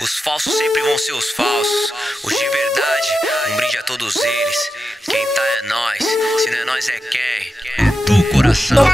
os falsos sempre vão ser os falsos. Os de verdade, um brinde a todos eles. Quem tá é nós, se não é nós é quem? É tu, coração.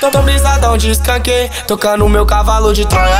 Tô, brisadão de escanque, tocando meu cavalo de Troia.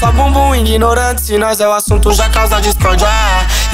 Só bumbum ignorante, se nós é o assunto já causa discórdia.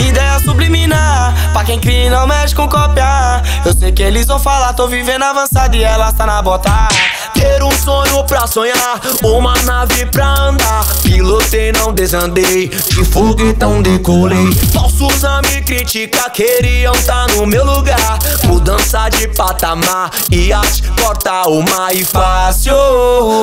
Ideia subliminar, pra quem cria e não mexe com cópia. Eu sei que eles vão falar, tô vivendo avançado e ela tá na bota. Ter um sonho pra sonhar, uma nave pra andar. Pilotei, não desandei, de foguetão decolei. Falsos a me criticar, queriam tá no meu lugar. Mudança de patamar, iate, corta o mais fácil.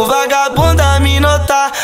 Vagabunda me notar, e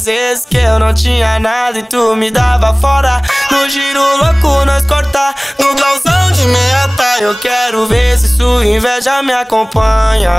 Às vezes que eu não tinha nada e tu me dava fora. No giro louco nós cortar, no glauzão de meta. Eu quero ver se sua inveja me acompanha.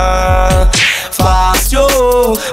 Fácil,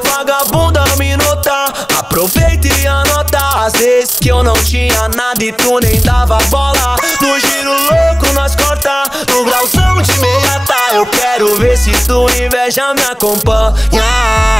vagabunda me notar. Aproveita e anota. Às vezes que eu não tinha nada e tu nem dava bola. No giro louco nós corta, no glauzão de meta. Eu quero ver se tu inveja me acompanha.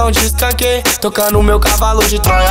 Brisadão de escanque, tocando meu cavalo de Troia.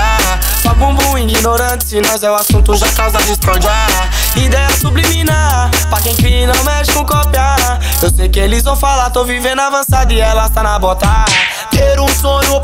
Só bumbum ignorante, se nós é o assunto já causa discórdia. Ideia subliminar, pra quem cria não mexe com cópia. Eu sei que eles vão falar, tô vivendo avançado e ela tá na bota.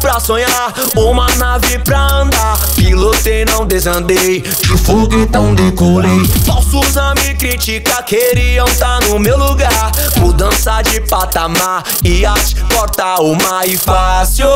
Pra sonhar, uma nave pra andar. Pilotei, não desandei, de foguetão decolei. Falsos a me criticar, queriam tá no meu lugar. Mudança de patamar, iate, corta o mais fácil.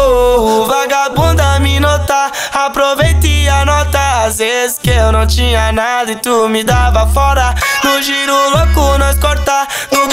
Vagabunda me notar, aproveita e anota. Às vezes que eu não tinha nada e tu me dava fora. No giro louco nós cortar, no.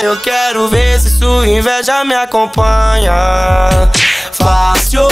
Eu quero ver se sua inveja me acompanha. Fácil,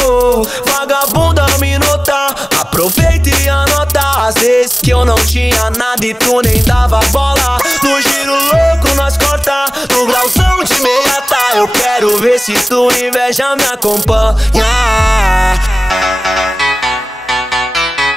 vagabunda me notar. Aproveita e anota. Às vezes que eu não tinha nada e tu nem dava bola. No giro louco nós corta, no glauzão de meta. Eu quero ver se tu inveja me acompanha.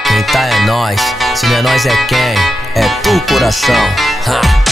Quem tá é nós, se não é nós é quem? É tu, coração. Ha.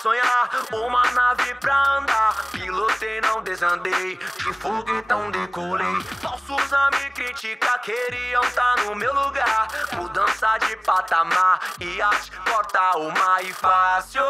Sonhar, uma nave pra andar. Pilotei, não desandei, de foguetão decolei. Falsos a me criticar, queriam tá no meu lugar. Mudança de patamar, iate, corta o mais fácil.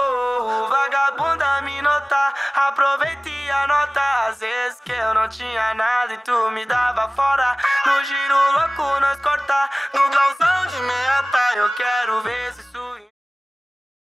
Vagabunda me notar, aproveita e anota. Às vezes que eu não tinha nada e tu me dava fora. No giro louco nós cortar, no glauzão de meta. Eu quero ver se